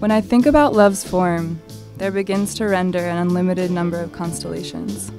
When I think about love's form, there begins to render an unlimited number of constellations.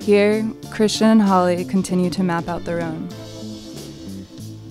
Here, Christian and Holly continue to map out their own.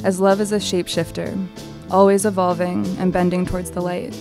As love is a shapeshifter, always evolving and bending towards the light.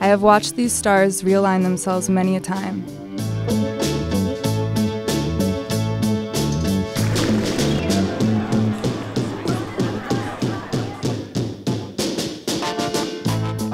I have watched these stars realign themselves many a time.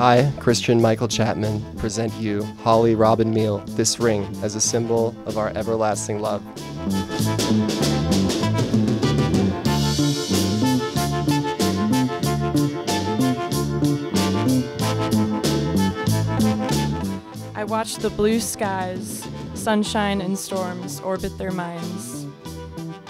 I, Christian Michael Chapman, present you, Holly Robin Meal, this ring as a symbol of our everlasting love. I watch the blue skies, sunshine and storms orbit their minds.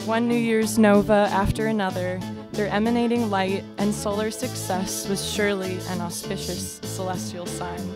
One New Year's nova after another, their emanating light and solar success was surely an auspicious celestial sign.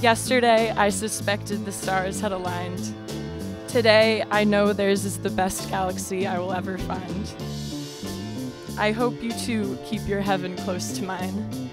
Yesterday, I suspected the stars had aligned. Today, I know theirs is the best galaxy I will ever find. I hope you too keep your heaven close to mine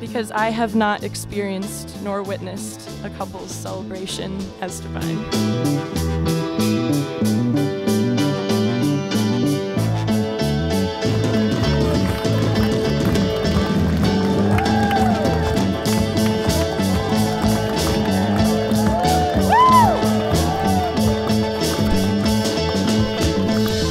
because I have not experienced nor witnessed a couple's celebration as divine.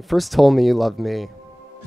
You first told me you loved me,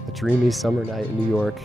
a dreamy summer night in New York,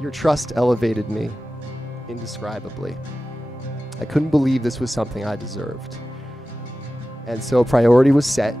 your trust elevated me indescribably. I couldn't believe this was something I deserved. And so a priority was set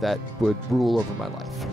that would rule over my life.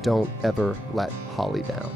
Don't ever let Holly down.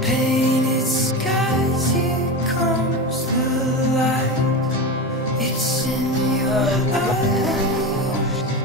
Painted skies, here comes the light. It's in your eyes.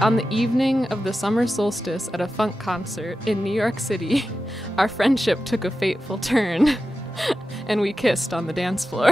On the evening of the summer solstice at a funk concert in New York City, our friendship took a fateful turn, and we kissed on the dance floor.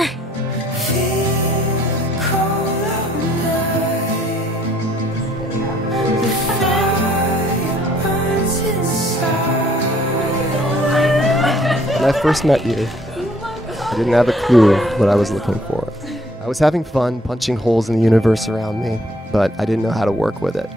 When I first met you, I didn't have a clue what I was looking for. I was having fun punching holes in the universe around me, but I didn't know how to work with it.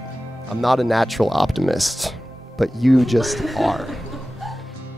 I'm not a natural optimist, but you just are.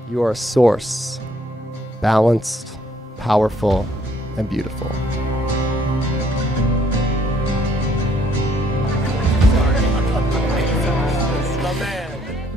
You are a source, balanced, powerful, and beautiful.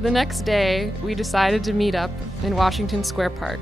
The next day, we decided to meet up in Washington Square Park.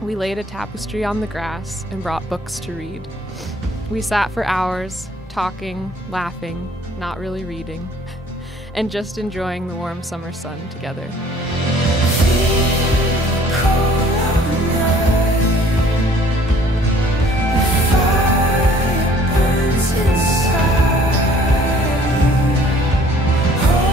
We laid a tapestry on the grass and brought books to read. We sat for hours, talking, laughing, not really reading, and just enjoying the warm summer sun together.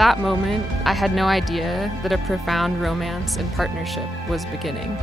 That moment, I had no idea that a profound romance and partnership was beginning.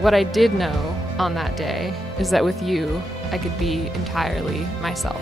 What I did know on that day is that with you, I could be entirely myself.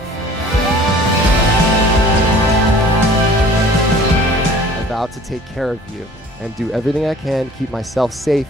I vow to take care of you and do everything I can to keep myself safe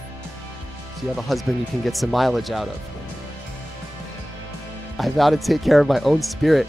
so you have a husband you can get some mileage out of. I vow to take care of my own spirit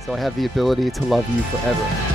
so I have the ability to love you forever.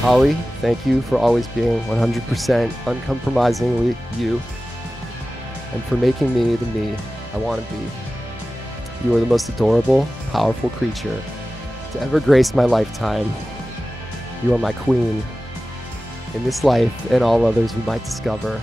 Holly, thank you for always being 100% uncompromisingly you and for making me the me I want to be. You are the most adorable, powerful creature to ever grace my lifetime. You are my queen in this life and all others we might discover.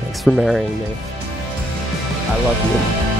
Thanks for marrying me. I love you.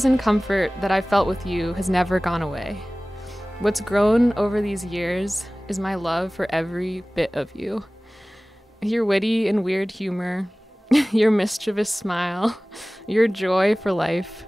Ease and comfort that I felt with you has never gone away. What's grown over these years is my love for every bit of you. Your witty and weird humor, your mischievous smile, your joy for life,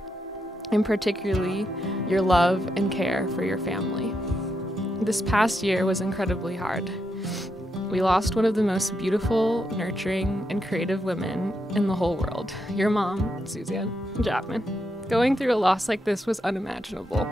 and particularly your love and care for your family. This past year was incredibly hard. We lost one of the most beautiful, nurturing, and creative women in the whole world your mom, Suzanne Chapman. Going through a loss like this was unimaginable.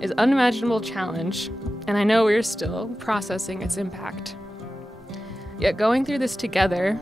It's an unimaginable challenge, and I know we're still processing its impact. Yet, going through this together,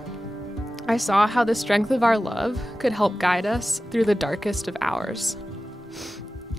I saw how the strength of our love could help guide us through the darkest of hours.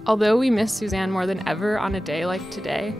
Although we miss Suzanne more than ever on a day like today,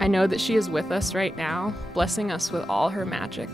I know that she is with us right now, blessing us with all her magic.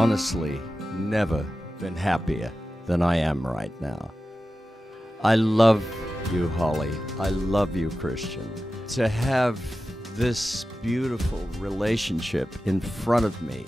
Honestly never been happier than I am right now. I love you, Holly. I love you, Christian. To have this beautiful relationship in front of me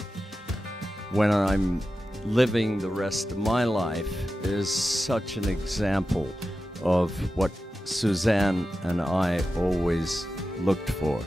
when I'm living the rest of my life is such an example of what Suzanne and I always looked for.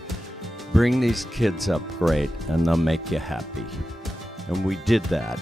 Bring these kids up great, and they'll make you happy. And we did that.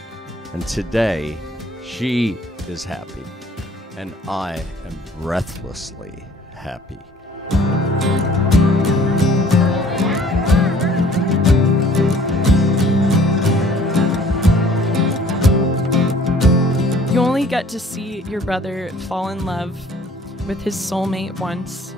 And today, she is happy, and I am breathlessly happy. You only get to see your brother fall in love with his soulmate once,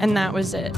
and that was it.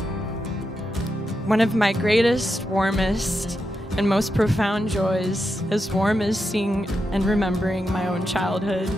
One of my greatest, warmest, and most profound joys, as warm as seeing and remembering my own childhood,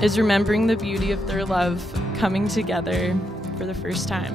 is remembering the beauty of their love coming together for the first time.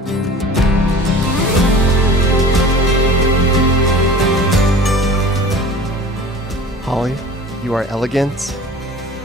Holly, you are elegant,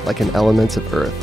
like an element of earth.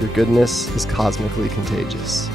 Your goodness is cosmically contagious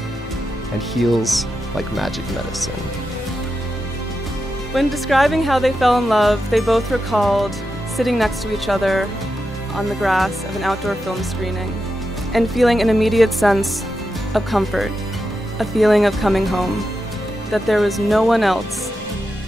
and heals like magic medicine. When describing how they fell in love, they both recalled sitting next to each other on the grass of an outdoor film screening and feeling an immediate sense of comfort, a feeling of coming home, that there was no one else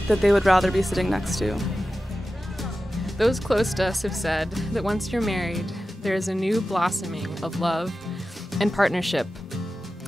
that they would rather be sitting next to. Those close to us have said that once you're married, there is a new blossoming of love and partnership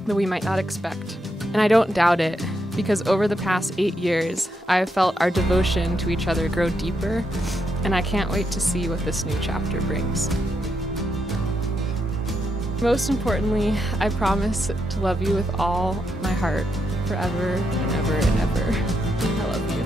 that we might not expect. And I don't doubt it because over the past eight years, I have felt our devotion to each other grow deeper, and I can't wait to see what this new chapter brings. Most importantly, I promise to love you with all my heart, forever and ever and ever. I love you.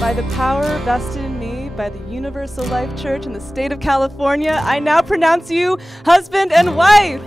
By the power vested in me by the Universal Life Church in the state of California, I now pronounce you husband and wife.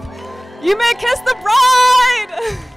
You may kiss the bride!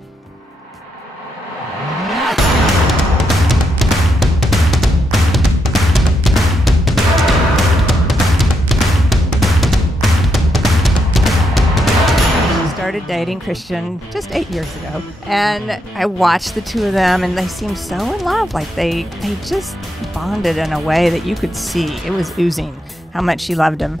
dating Christian just eight years ago, and I watched the two of them, and they seemed so in love. Like they they just bonded in a way that you could see it was oozing how much she loved him.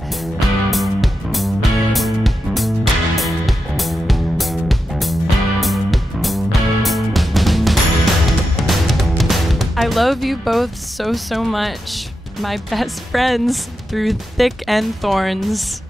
I love you both so, so much. My best friends through thick and thorns,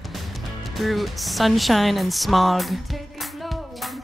through sunshine and smog,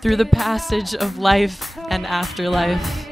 through the passage of life and afterlife.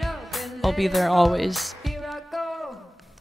I'll be there always.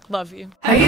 Love you. I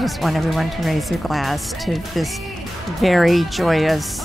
just want everyone to raise their glass to this very joyous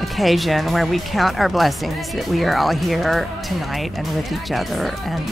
occasion where we count our blessings that we are all here tonight and with each other and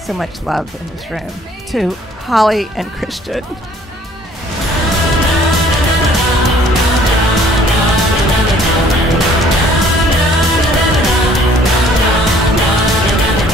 so much love in this room. To Holly and Christian.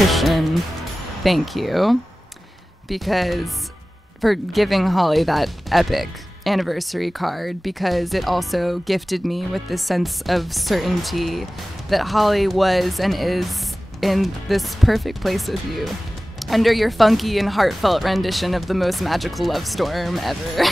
Christian, thank you because for giving Holly that epic anniversary card because it also gifted me with this sense of certainty that Holly was and is in this perfect place with you. under your funky and heartfelt rendition of the most magical love storm ever.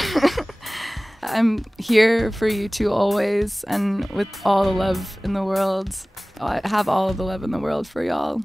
I'm here for you two always, and with all the love in the world. I have all the love in the world for y'all.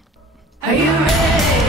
Are you ready?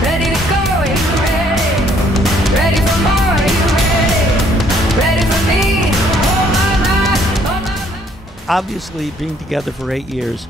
Ready to go? Are you ready? Ready for more? Are you ready? Ready for me? Oh my oh my. obviously being together for eight years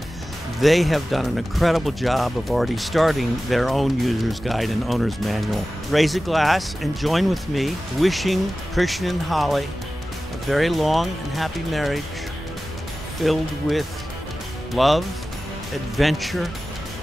they have done an incredible job of already starting their own user's guide and owner's manual raise a glass and join with me wishing christian and holly a very long and happy marriage filled with love adventure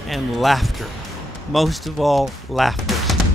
and laughter. Most of all laughter